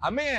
ಅಮ್ಮಿ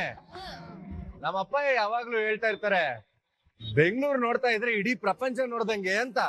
ನಮ್ಮಪ್ಪ ಯಾವಾಗ್ಲೂ ಹೇಳ್ತಾ ಇರ್ತಾರೆ ಬೆಂಗಳೂರು ನೋಡ್ತಾ ಇದ್ರೆ ಇಡೀ ಪ್ರಪಂಚ ನೋಡ್ದಂಗೆ ಅಂತ.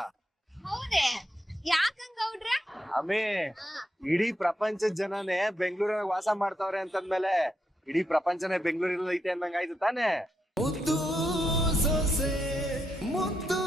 ಹೌದೇ? ಯಾಕಂಗ ಗೌಡ್ರೆ ಅಮ್ಮಿ ಇಡೀ ಪ್ರಪಂಚದ ಜನನೇ ಬೆಂಗಳೂರಾಗ ವಾಸ ಮಾಡ್ತಾವ್ರೆ ಅಂತಂದ್ಮೇಲೆ ಇಡೀ ಪ್ರಪಂಚನೇ ಬೆಂಗಳೂರಲ್ಲಿ ಐತೆ ಅಂದಂಗ ಆಯ್ತು ತಾನೇ? ಮುದ್ದು ಸೊಸೆ ಮುದ್ದು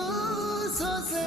ಸೊಸೆ.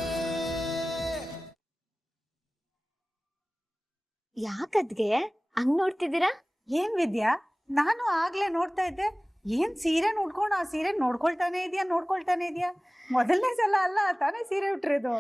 ಯಾಕದ್ಗೆ ಹಂಗ್ ನೋಡ್ತಿದ್ದೀರಾ? ಏನ್ ವಿದ್ಯಾ? ನಾನು ಆಗ್ಲೇ ನೋಡ್ತಾ ಇದ್ದೆ ಏನ್ ಸೀರೆ ನೋಡ್ಕೊಂಡು ಆ ಸೀರೆ ನೋಡ್ಕೊಳ್ತಾನೆ ಇದೆಯಾ ನೋಡ್ಕೊಳ್ತಾನೆ ಇದೆಯಾ? ಮೊದಲನೇ ಸಲ ಅಲ್ಲ ತಾನೇ ಸೀರೆ ಉಟ್ರಿದು.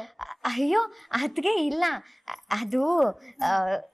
ಅಯ್ಯೋ ಅದ್ಗೆ ಇಲ್ಲ. ಅದು ಆ,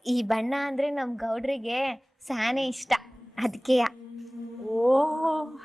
ಈ ಬಣ್ಣ ಅಂದ್ರೆ ನಮ್ ಗೌಡ್ರಿಗೆ ಸಾನೆ ಇಷ್ಟ. ಅದಕ್ಕೆ ಓ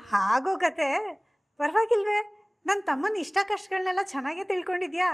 ಹಾಗೋ ಕತೆ. ಪರವಾಗಿಲ್ವೇ ನನ್ನ ತಮ್ಮನ ಇಷ್ಟ ಕಷ್ಟಗಳನ್ನೆಲ್ಲ ಚೆನ್ನಾಗೇ ತಿಳ್ಕೊಂಡಿದ್ಯಾ?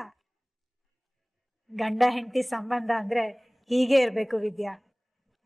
ಗಂಡ ಹೆಂಡತಿ ಸಂಬಂಧ ಅಂದ್ರೆ ಹೀಗೆ ಇರಬೇಕು ವಿದ್ಯಾ.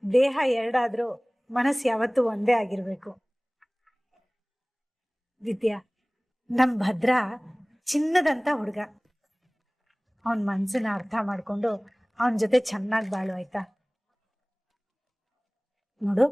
ದೇಹ ಎರಡಾದ್ರೂ ಮನಸ್ಸು ಯಾವತ್ತೂ ಒಂದೇ ಆಗಿರ್ಬೇಕು. ವಿದ್ಯಾ ನಮ್ ಭದ್ರ ಚಿನ್ನದಂತ ಹುಡುಗ. ಅವನ ಮನ್ಸನ್ನ ಅರ್ಥ ಮಾಡ್ಕೊಂಡು ಅವನ ಜೊತೆ ಚೆನ್ನಾಗಿ ಬಾಳು ಆಯ್ತಾ? ನೋಡು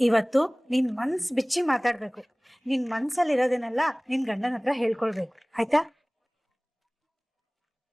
ಇವತ್ತು ನಿನ್ ಮನ್ಸ್ ಬಿಚ್ಚಿ ಮಾತಾಡ್ಬೇಕು. ನಿನ್ ಮನ್ಸಲ್ಲಿರೋದನ್ನೆಲ್ಲ ನಿನ್ ಗಂಡನ ಹತ್ರ ಹೇಳ್ಕೊಳ್ಬೇಕು ಆಯ್ತಾ?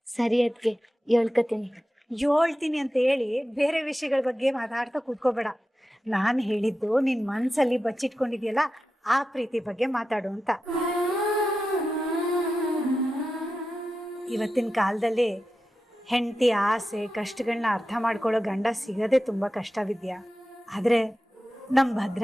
ಸರಿ ಅದ್ಗೆ ಹೇಳ್ಕತೀನಿ. ಹೇಳ್ತೀನಿ ಅಂತ ಹೇಳಿ ಬೇರೆ ವಿಷಯಗಳ ಬಗ್ಗೆ ಮಾತಾಡ್ತಾ ಕೂತ್ಕೋಬೇಡ. ನಾನು ಹೇಳಿದ್ದು ನಿನ್ ಮನ್ಸಲ್ಲಿ ಬಚ್ಚಿಟ್ಕೊಂಡಿದ್ಯಲ್ಲ ಆ ಪ್ರೀತಿ ಬಗ್ಗೆ ಮಾತಾಡು ಅಂತ. ಇವತ್ತಿನ ಕಾಲದಲ್ಲಿ ಹೆಂಡತಿ ಆಸೆ ಕಷ್ಟಗಳನ್ನ ಅರ್ಥ ಮಾಡ್ಕೊಳ್ಳೋ ಗಂಡ ಸಿಗೋದೇ ತುಂಬ ಕಷ್ಟವಿದ್ಯಾ? ಆದರೆ ನಮ್ಮ ಭದ್ರ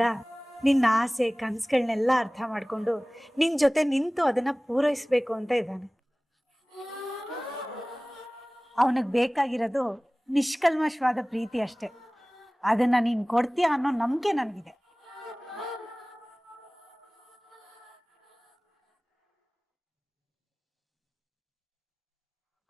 ನಿನ್ನ ಆಸೆ ಕನಸುಗಳನ್ನೆಲ್ಲ ಅರ್ಥ ಮಾಡಿಕೊಂಡು ನಿನ್ನ ಜೊತೆ ನಿಂತು ಅದನ್ನು ಪೂರೈಸಬೇಕು ಅಂತ ಇದ್ದಾನೆ. ಅವನಿಗೆ ಬೇಕಾಗಿರೋದು ನಿಷ್ಕಲ್ಮಶವಾದ ಪ್ರೀತಿ ಅಷ್ಟೆ. ಅದನ್ನ ನೀನ್ ಕೊಡ್ತೀಯ ಅನ್ನೋ ನಂಬಿಕೆ ನನಗಿದೆ.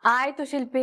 ಆಯ್ತು ಶಿಲ್ಪಿ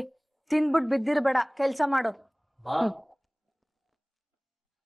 ತಿಂದ್ಬಿಟ್ ಬಿದ್ದಿರ್ಬೇಡ ಕೆಲ್ಸ ಮಾಡು.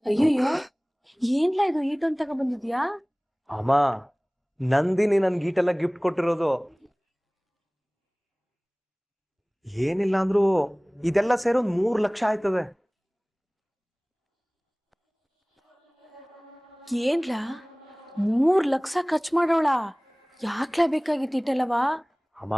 ಅಯ್ಯಯ್ಯೋ ಏನ್ಲಾ ಇದು ಈಟೊಂದ್ ತಗ ಬಂದಿದ್ಯಾ? ಅಮ್ಮ ನಂದಿನಿ ನನ್ ಗೀಟೆಲ್ಲ ಗಿಫ್ಟ್ ಕೊಟ್ಟಿರೋದು. ಏನಿಲ್ಲ ಅಂದ್ರು ಇದೆಲ್ಲ ಸೇರೋ ಮೂರ್ ಲಕ್ಷ ಆಯ್ತದೆ. ಏನ್ಲಾ? ಮೂರ್ ಲಕ್ಷ ಖರ್ಚು ಮಾಡೋಳ? ಯಾಕ್ಲಾ ಬೇಕಾಗಿತ್ತು ಇಟ್ಟೆಲ್ಲವಾ? ಅಮ್ಮ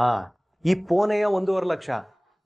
ಈ ಪೋನೆಯ ಒಂದೂವರೆ ಲಕ್ಷ.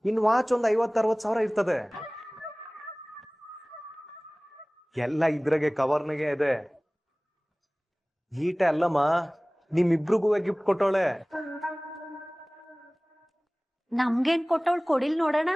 ಇನ್ ವಾಚ್ ಒಂದ್ ಐವತ್ ಅರವತ್ ಸಾವಿರ ಇರ್ತದೆ. ಎಲ್ಲ ಇದ್ರಾಗೆ ಕವರ್ನಾಗೆ ಇದೆ. ಈಟ ಅಲ್ಲಮ್ಮ ನಿಮ್ಮಿಬ್ರಿಗೂ ಗಿಫ್ಟ್ ಕೊಟ್ಟೋಳೆ. ನಮ್ಗೇನ್ ಕೊಟ್ಟವಳು ಕೊಡಿಲ್ ನೋಡೋಣ?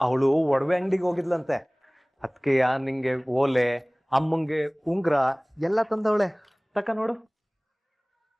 ಅವಳು ಒಡವೆ ಅಂಗಡಿಗೆ ಹೋಗಿದ್ಲಂತೆ. ಅದಕ್ಕೆ ನಿಂಗೆ ಓಲೆ? ಅಮ್ಮಂಗೆ ಉಂಗ್ರ ಎಲ್ಲ ತಂದವಳೆ. ತಕ್ಕ ನೋಡು.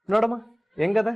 ನೋಡಮ್ಮ ಹೆಂಗದ?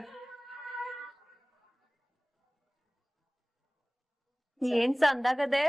ಏನ್ ಸಂದಾಗದೆ?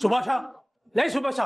ಸುಭಾಷ ಲೈ ಸುಭಾಷ.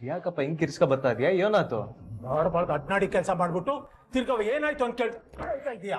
ಯಾಕಪ್ಪ ಹಿಂಗ್ ಕಿರ್ಸ್ಕ ಬರ್ತಾ ಇದೆಯಾ? ಏನಾಯ್ತು? ಮಾಡಬಾರ್ದು ಅಡ್ನಾಡಿ ಕೆಲಸ ಮಾಡ್ಬಿಟ್ಟು ತಿರ್ಗವ ಏನಾಯ್ತು ಅಂತ ಕೇಳ್ತಾ ಇದೀಯಾ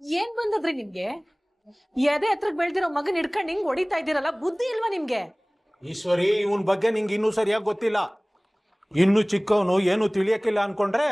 ಏನ್ ಬಂದದ್ರಿ ನಿಮ್ಗೆ? ಎದೆ ಹತ್ರಕ್ ಬೆಳ್ದಿರೋ ಮಗನ್ ಹಿಡ್ಕೊಂಡ್ ಹಿಂಗ್ ಹೊಡಿತಾ ಇದ್ದೀರಲ್ಲ ಬುದ್ಧಿ ಇಲ್ವಾ ನಿಮ್ಗೆ? ಈಶ್ವರಿ ಇವನ್ ಬಗ್ಗೆ ನಿಂಗೆ ಇನ್ನೂ ಸರಿಯಾಗಿ ಗೊತ್ತಿಲ್ಲ. ಇನ್ನು ಚಿಕ್ಕವನು ಏನು ತಿಳಿಯಕ್ಕಿಲ್ಲ ಅನ್ಕೊಂಡ್ರೆ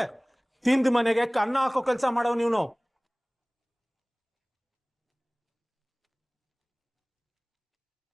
ತಿಂದ ಮನೆಗೆ ಕನ್ನ ಹಾಕೋ ಕೆಲಸ ಮಾಡವ್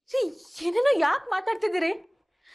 ಛೀ, ಏನೇನೋ ಯಾಕೆ ಮಾತಾಡ್ತಿದ್ದೀರಿ?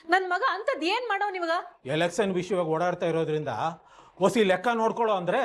ನನ್ ಮಗ ಅಂತದ್ ಏನ್ ಮಾಡೋ ನಿಮಗ? ಎಲೆಕ್ಷನ್ ವಿಷಯವಾಗಿ ಓಡಾಡ್ತಾ ಇರೋದ್ರಿಂದ ಹೊಸಿ ಲೆಕ್ಕ ನೋಡ್ಕೊಳ್ಳೋ ಅಂದ್ರೆ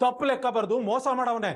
ತಪ್ಪು ಲೆಕ್ಕ ಬರ್ದು ಮೋಸ ಮಾಡವನೆ.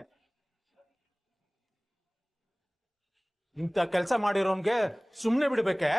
ಇಂಥ ಕೆಲಸ ಮಾಡಿರೋನ್ಗೆ ಸುಮ್ಮನೆ ಬಿಡ್ಬೇಕೆ?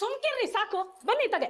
ಸುಮ್ಕಿರ್ರಿ ಸಾಕು. ಬನ್ನಿ ತಗೆ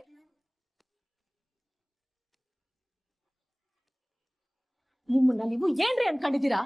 ನಿಮ್ಮನ್ನ ನೀವು ಏನ್ರಿ ಅನ್ಕೊಂಡಿದ್ದೀರಾ?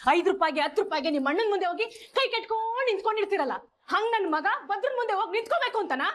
ಐದ್ ರೂಪಾಯಿಗೆ ಹತ್ತು ರೂಪಾಯಿಗೆ ನಿಮ್ಮ ಅಣ್ಣನ್ ಮುಂದೆ ಹೋಗಿ ಕೈ ಕೆಟ್ಕೊಂಡು ನಿಂತ್ಕೊಂಡಿರ್ತೀರಲ್ಲ. ಹಂಗ್ ನನ್ ಮಗ ಭದ್ರ ಮುಂದೆ ಹೋಗಿ ನಿಂತ್ಕೋಬೇಕು ಅಂತನಾ?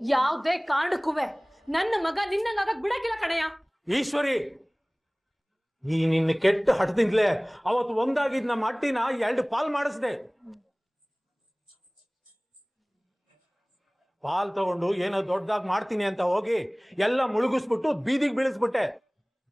ಯಾವ್ದೇ ಕಾರಣಕ್ಕೂವೆ ನನ್ನ ಮಗ ನಿನ್ನನ್ನಾಗಕ್ ಬಿಡಕ್ಕಿಲ್ಲ ಕಣಯ್ಯ. ಈಶ್ವರಿ, ಈ ನಿನ್ನ ಕೆಟ್ಟ ಹಠದಿಂದಲೇ ಅವತ್ತು ಒಂದಾಗಿದ್ ನಮ್ಮ ಅಟ್ಟಿನ ಎರಡು ಪಾಲ್ ಮಾಡಿಸ್ದೆ. ಪಾಲ್ ತಗೊಂಡು ಏನೋ ದೊಡ್ಡದಾಗಿ ಮಾಡ್ತೀನಿ ಅಂತ ಹೋಗಿ ಎಲ್ಲ ಮುಳುಗಿಸ್ಬಿಟ್ಟು ಬೀದಿಗೆ ಬೀಳಿಸ್ಬಿಟ್ಟೆ.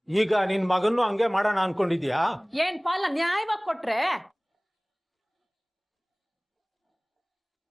ಈಗ ನಿನ್ ಮಗನ್ನು ಹಂಗೆ ಮಾಡೋಣ ಅನ್ಕೊಂಡಿದ್ಯಾ? ಏನ್ ಪಾಲ ನ್ಯಾಯವಾಗಿ ಕೊಟ್ರೆ?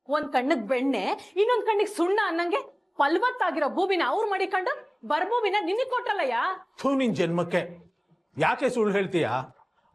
ಒಂದ್ ಕಣ್ಣಿಗ್ ಬೆಣ್ಣೆ ಇನ್ನೊಂದ್ ಕಣ್ಣಿಗೆ ಸುಣ್ಣ ಅನ್ನಂಗೆ ಫಲವತ್ತಾಗಿರೋ ಭೂಮಿನ ಅವ್ರು ಮಡಿಕೊಂಡು ಬರ್ಭೂಮಿನ ನಿನಗ್ ಕೊಟ್ರಲ್ಲಯ್ಯ? ಥೂ ನಿನ್ ಜನ್ಮಕ್ಕೆ. ಯಾಕೆ ಸುಳ್ಳು ಹೇಳ್ತೀಯಾ?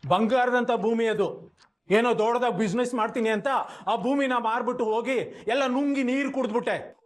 ಬಂಗಾರದಂತ ಭೂಮಿ ಅದು. ಏನೋ ದೊಡ್ಡದಾಗ ಬಿಸ್ನೆಸ್ ಮಾಡ್ತೀನಿ ಅಂತ ಆ ಭೂಮಿನ ಮಾರ್ಬಿಟ್ಟು ಹೋಗಿ ಎಲ್ಲ ನುಂಗಿ ನೀರು ಕುಡಿದ್ಬಿಟ್ಟೆ.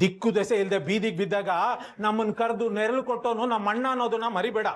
ದಿಕ್ಕು ದೆಸೆ ಇಲ್ಲದೆ ಬೀದಿಗೆ ಬಿದ್ದಾಗ ನಮ್ಮನ್ನು ಕರೆದು ನೆರಳು ಕೊಟ್ಟೋನು ನಮ್ಮ ಅಣ್ಣ ಅನ್ನೋದನ್ನ ಮರಿಬೇಡ.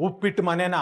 ಉಪ್ಪಿಟ್ಟು ಮನೆನ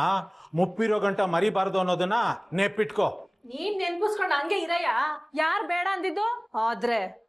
ಮುಪ್ಪಿರೋ ಗಂಟ ಮರಿಬಾರ್ದು ಅನ್ನೋದನ್ನ ನೆಪ್ಪಿಟ್ಕೋ. ನೀನ್ ನೆನ್ಪಿಸ್ಕೊಂಡು ಹಂಗೆ ಇರಯ್ಯ. ಯಾರ್ ಬೇಡ ಅಂದಿದ್ದು? ಆದ್ರೆ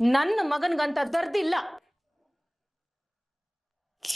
ನನ್ನ ಮಗನ್ಗಂತ ದರ್ದಿಲ್ಲ.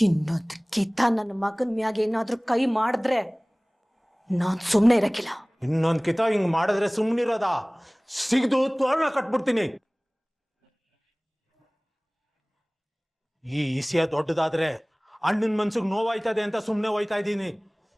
ಇನ್ನೊಂದಕ್ಕಿಂತ ನನ್ನ ಮಗನ್ ಮ್ಯಾಗ ಏನಾದ್ರೂ ಕೈ ಮಾಡಿದ್ರೆ ನಾನ್ ಸುಮ್ನೆ ಇರಕ್ಕಿಲ್ಲ. ಇನ್ನೊಂದ್ ಕಿತ ಹಿಂಗೆ ಮಾಡಿದ್ರೆ ಸುಮ್ಮನಿರೋದ ಸಿಗ್ದು ತೋರಣ ಕಟ್ಬಿಡ್ತೀನಿ. ಈ ಇಸಿಯ ದೊಡ್ಡದಾದ್ರೆ ಅಣ್ಣನ ಮನ್ಸಿಗೆ ನೋವಾಯ್ತದೆ ಅಂತ ಸುಮ್ಮನೆ ಹೋಯ್ತಾ ಇದ್ದೀನಿ.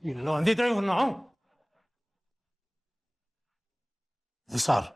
ಇಲ್ಲ ಅಂದಿದ್ರೆ ಇವನು ಸರ್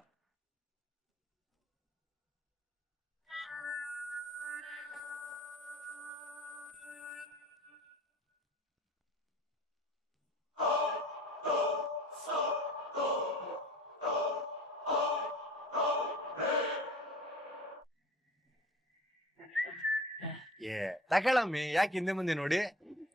ಏ ತಗೊಳಮ್ಮಿ ಯಾಕೆ ಹಿಂದೆ ಮುಂದೆ ನೋಡಿ?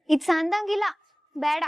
ಇದ್ ಸಂದಂಗಿಲ್ಲ ಬೇಡ.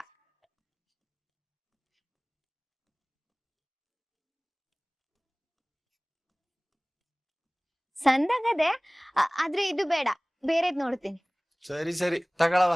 ಸಂದಂಗದೆ ಆ- ಆದ್ರೆ ಇದು ಬೇಡ ಬೇರೆದ್ ನೋಡ್ತೀನಿ. ಸರಿ ಸರಿ ತಗೊಳವ.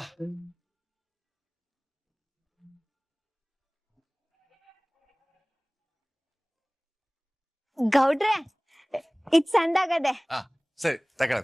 ಗೌಡ್ರೆ ಇದ್ ಸಂದಾಗದೆ ಸರಿ ತಗೊಳ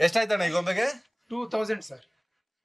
ಎಷ್ಟಾಯ್ತಣ್ಣ ಈ ಗೊಂಬೆಗೆ? ಟೂ ತೌಸಂಡ್ ಸರ್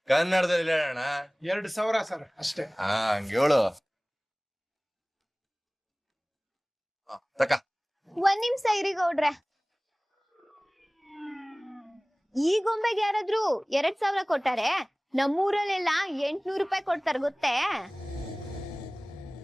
ಕನ್ನಡದಲ್ಲಿ ಹೇಳೋಣ. ಎರಡು ಸಾವಿರ ಸರ್ ಅಷ್ಟೇ. ಹಾ ಹಂಗೆ ಹೇಳು. ಆ, ತಕ. ಒಂದ್ ನಿಮಿಷ ಇರಿ ಗೌಡ್ರೆ. ಈ ಗೊಂಬೆಗೆ ಯಾರಾದ್ರೂ ಎರಡ್ ಸಾವಿರ ಕೊಟ್ಟಾರೆ? ನಮ್ಮೂರಲ್ಲೆಲ್ಲ ಎಂಟ್ನೂರು ರೂಪಾಯಿ ಕೊಡ್ತಾರೆ ಗೊತ್ತೇ?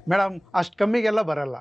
ಮೇಡಮ್ ಅಷ್ಟ್ ಕಮ್ಮಿಗೆಲ್ಲ ಬರಲ್ಲ.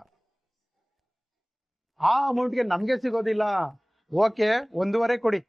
ಆ ಅಮೌಂಟ್ಗೆ ನಮ್ಗೆ ಸಿಗೋದಿಲ್ಲ. ಓಕೆ ಒಂದೂವರೆ ಕೊಡಿ.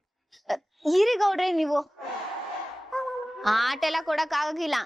ಇರಿ ಗೌಡ್ರೆ ನೀವು. ಆಟ ಎಲ್ಲ ಕೊಡಕ್ ಆಗಿಲ್ಲ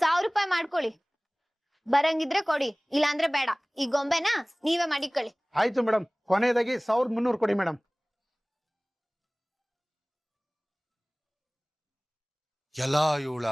ಸಾವಿರ ರೂಪಾಯಿ ಮಾಡ್ಕೊಳ್ಳಿ. ಬರಂಗಿದ್ರೆ ಕೊಡಿ ಇಲ್ಲಾಂದ್ರೆ ಬೇಡ. ಈ ಗೊಂಬೆನ ನೀವೇ ಮಾಡಿಕೊಳ್ಳಿ. ಆಯ್ತು ಮೇಡಮ್ ಕೊನೆಯದಾಗಿ ಸಾವಿರದ ಮುನ್ನೂರು ಕೊಡಿ ಮೇಡಮ್ ಎಲ್ಲ ಇವಳ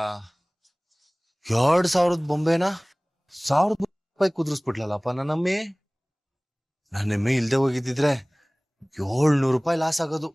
ಎರಡ್ ಸಾವಿರದ ಬೊಂಬೆನ ಸಾವಿರದ ರೂಪಾಯಿ ಕುದುರಿಸ್ಬಿಟ್ಲಲ್ಲಪ್ಪ ನನ್ನಮ್ಮಿ ನನ್ನಮ್ಮಿ ಇಲ್ದೆ ಹೋಗಿದ್ದಿದ್ರೆ ಏಳ್ನೂರು ರೂಪಾಯಿ ಲಾಸ್ ಆಗೋದು.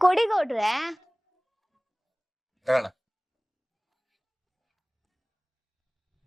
ಕೊಡಿ ಗೌಡ್ರೆ ತಗೋಣ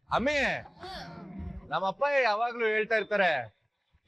ಅಮ್ಮಿ ನಮ್ಮಪ್ಪ ಯಾವಾಗ್ಲೂ ಹೇಳ್ತಾ ಇರ್ತಾರೆ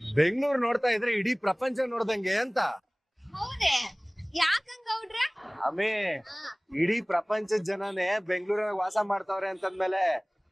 ಬೆಂಗಳೂರು ನೋಡ್ತಾ ಇದ್ರೆ ಇಡೀ ಪ್ರಪಂಚ ನೋಡ್ದಂಗೆ ಅಂತ. ಹೌದೇ? ಯಾಕಂಗ್ ಗೌಡ್ರೆ? ಅಮ್ಮಿ ಇಡೀ ಪ್ರಪಂಚದ ಜನನೇ ಬೆಂಗಳೂರಾಗ ವಾಸ ಮಾಡ್ತಾವ್ರೆ ಅಂತಂದ್ಮೇಲೆ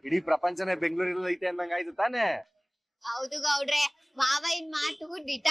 ಇಡೀ ಪ್ರಪಂಚನೇ ಬೆಂಗಳೂರಲ್ಲಿ ಐತೆ ಅಂದಂಗ ಆಯ್ತು ತಾನೇ? ಹೌದು ಗೌಡ್ರೆ ಮಾವ ಇನ್ ಮಾತು ದಿಟ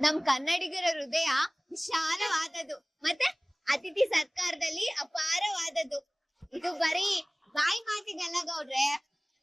ನಮ್ ಕನ್ನಡಿಗರ ಹೃದಯ ವಿಶಾಲವಾದದ್ದು. ಮತ್ತೆ ಅತಿಥಿ ಸತ್ಕಾರದಲ್ಲಿ ಅಪಾರವಾದದ್ದು. ಇದು ಬರೀ ಬಾಯಿ ಮಾತಿಗಲ್ಲ ಗೌಡ್ರೆ.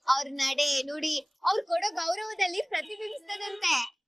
ಅವ್ರ ನಡೆ ನುಡಿ, ಅವ್ರು ಕೊಡೋ ಗೌರವದಲ್ಲಿ ಪ್ರತಿಬಿಂಬಿಸ್ತದಂತೆ.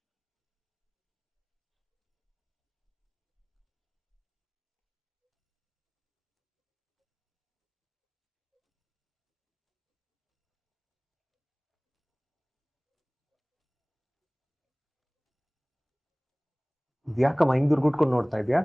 ಯಾಕಮ್ಮ ಹಿಂಗ್ ದುರ್ಗುಟ್ಕೊಂಡು ನೋಡ್ತಾ ಇದ್ಯಾ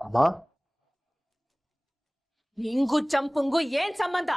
ಅಮ್ಮ ನಿಂಗು ಚಂಪುಂಗು ಏನ್ ಸಂಬಂಧ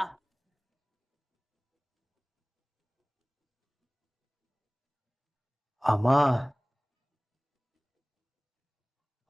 ಅಮ್ಮ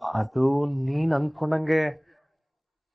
ಅದು ನೀನ್ ಅನ್ಕೊಂಡಂಗೆ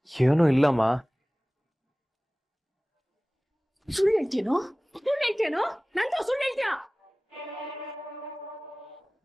ಏನೂ ಇಲ್ಲಮ್ಮ. ಸುಳ್ಳು ಹೇಳ್ತೀನೋ ಸುಳ್ಳು ಹೇಳ್ತೀನೋ ನಂತರ ಸುಳ್ಳು ಹೇಳ್ತೀಯ?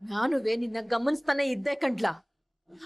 ನಾನುವೇ ನಿನ್ನ ಗಮನಿಸ್ತಾನೆ ಇದ್ದೆ ಕಂಡ್ಲ?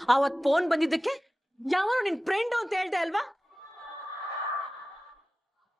ಅವತ್ ಫೋನ್ ಬಂದಿದ್ದಕ್ಕೆ ಯಾವನು ನಿನ್ ಫ್ರೆಂಡು ಅಂತ ಹೇಳ್ದೆ ಅಲ್ವಾ?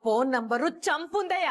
ಫೋನ್ ನಂಬರು ಚಂಪುಂದಯ್ಯ.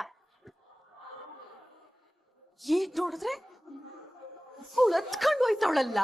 ಈಗ ನೋಡಿದ್ರೆ? ಹತ್ಕೊಂಡು ಹೋಯ್ತವಳಲ್ಲ?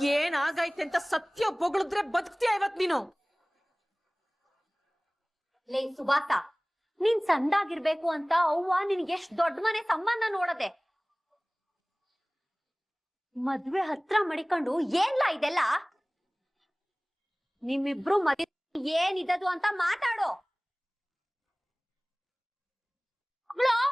ಏನಾಗೈತೆ ಅಂತ ಸತ್ಯ ಬೊಗಳಿದ್ರೆ ಬದುಕ್ತೀಯ ಇವತ್ ನೀನು? ಲೇ ಸುಭಾತ ನೀನ್ ಸಂದಾಗಿರ್ಬೇಕು ಅಂತ ಅವ್ವ ನಿನ್ಗೆ ಎಷ್ಟ್ ದೊಡ್ಡ ಮನೆ ಸಂಬಂಧ ನೋಡದೆ. ಮದ್ವೆ ಹತ್ರ ಮಡಿಕೊಂಡು ಏನ್ಲಾ ಇದೆಲ್ಲ? ನಿಮ್ಮಿಬ್ರು ಮದ್ವೆ ಏನಿದದು ಅಂತ ಮಾತಾಡೋ.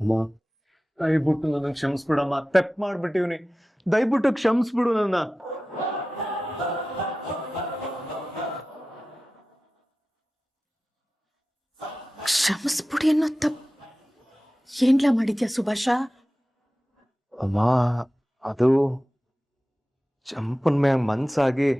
ಅಮ್ಮ ದಯವಿಟ್ಟು ನನ್ನ ಕ್ಷಮಿಸ್ಬಿಡಮ್ಮ. ತೆಪ್ ಮಾಡ್ಬಿಟ್ಟಿವ್ನಿ. ದಯವಿಟ್ಟು ಕ್ಷಮಿಸ್ಬಿಡು ನನ್ನ. ಕ್ಷಮಿಸ್ಬಿಡಿ ಅನ್ನೋ ತಪ್ಪು. ಏನ್ಲಾ ಮಾಡಿದ್ಯಾ ಸುಭಾಷ? ಅಮ್ಮ ಅದು ಚಂಪನ್ ಮ್ಯಾಗ ಮನ್ಸಾಗಿ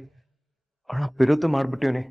ಅವಳ ಪಿರುತು ಮಾಡ್ಬಿಟ್ಟಿವ್ನಿ.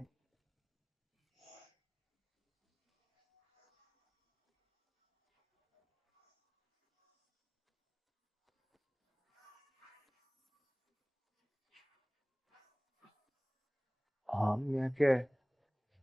ಯಾಕೆ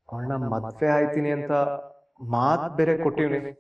ಅವಳನ್ನ ಮದ್ವೆ ಆಯ್ತೀನಿ ಅಂತ ಮಾತ್ ಬೇರೆ ಕೊಟ್ಟಿವ್ನಿ.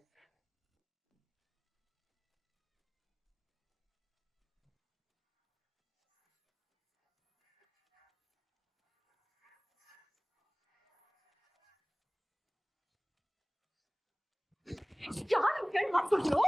ಯಾರು ಕೇಳಿ ಮಾಡ್ಕೊಟ್ರು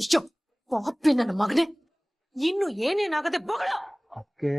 ಇಷ್ಟು, ಪಾಪಿ ನನ್ನ ಮಗನೇ. ಇನ್ನು ಏನೇನಾಗದೆ ಬಗಳ. ಅಕ್ಕೆ,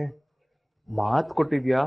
ಮಾತ್ ಕೊಟ್ಟಿದ್ಯಾ?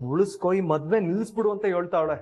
ಉಳಿಸ್ಕೊ ಈ ಮದ್ವೆ ನಿಲ್ಲಿಸ್ಬಿಡು ಅಂತ ಹೇಳ್ತಾವಳೆ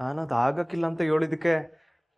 ನಾನದ್ ಆಗಕ್ಕಿಲ್ಲ ಅಂತ ಹೇಳಿದಕ್ಕೆ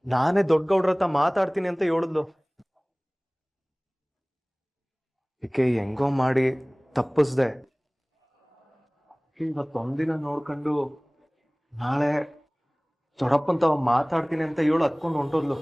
ನಾನೇ ದೊಡ್ಡ ಗೌಡ್ರ ಹತ್ರ ಮಾತಾಡ್ತೀನಿ ಅಂತ ಹೇಳಿದ್ಲು. ಈಕೆ ಹೆಂಗೋ ಮಾಡಿ ತಪ್ಪಿಸ್ದೆ. ಇವತ್ತೊಂದಿನ ನೋಡ್ಕೊಂಡು ನಾಳೆ ದೊಡ್ಡಪ್ಪಂತ ಮಾತಾಡ್ತೀನಿ ಅಂತ ಹೇಳು ಹತ್ಕೊಂಡು ಹೊಂಟೋದ್ಲು.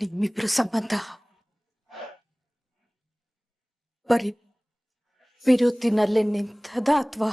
ನಿಮ್ಮಿಬ್ರು ಸಂಬಂಧ ಬರೀ ವಿರುತ್ತಿನಲ್ಲೇ ನಿಂತದ ಅಥವಾ?